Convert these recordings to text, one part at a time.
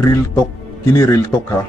Real talk, kini real talk ha.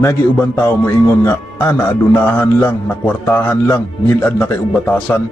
Nagiuban tao mo ingon nga, ana adunahan lang, nakwartahan lang, ngilad na kay batasan.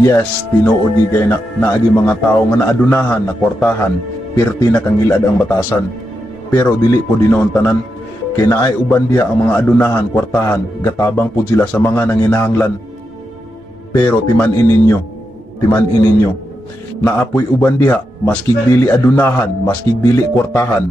Yes, tinuod di kay na naagi mga tao nga naadunahan, nakwartahan, pirti na kang ngilad ang batasan. Pero dili po dinoon tanan, kay naay uban diha ang mga adunahan, kwartahan, gatabang po sila sa mga nanginahanglan. Pero timan-in ninyo, timan-in ninyo, naapoy uban diha, maskig dili adunahan, maskig dili kwartahan,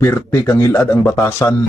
pirti kang ngilad ang batasan.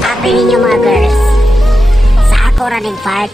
Happy ninyo. Sa ako running part,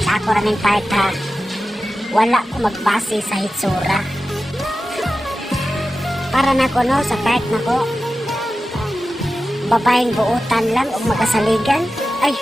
sa ako running part ha, wala ko magbase sa hitsura. Para na ko no, sa part na ko, babaeng buutan lang o magkasaligan. Ay,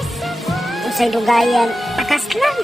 kung sa'y dugayan, takas lang.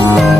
Hawang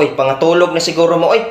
Oy, pangatulog na siguro mo, oy.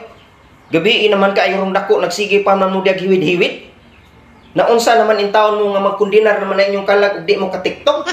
Gabi naman ka ayrong dako, nagsige pa man mo diag hiwid-hiwid. Naunsa naman in taon mo nga magkundinar naman na inyong kalag ug di mo ka TikTok.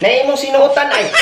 Na imong sinuotan ay.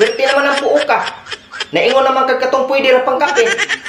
Perti naman ang puo ka. Naingon naman kag katong pwede ra pangkapin.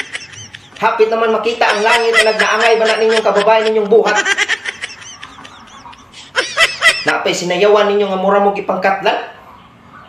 Hapit naman makita ang langit na nagnaangay ba na ninyong kababayan ninyong buhat. Napay sinayawan ninyo nga mura mo gipangkatlan.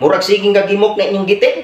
Murag siging gagimok na inyong giti.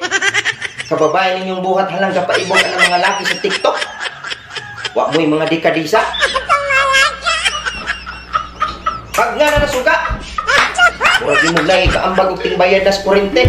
Kababayan ninyong buhat halang kapaibong ka ng mga laki sa TikTok. Wa mo'y mga dekadisa. Pag nga na nasuga, murag mo lang ikaambag og tingbayad nas kurente.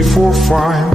Two, three, four, five,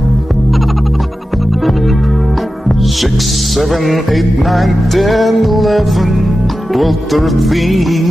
six, seven, eight, nine, ten, eleven, twelve, thirteen,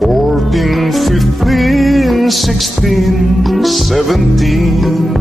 fourteen, fifteen, sixteen, seventeen.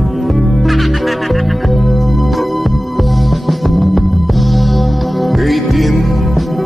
Eighteen,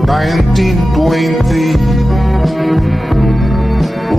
nineteen, twenty.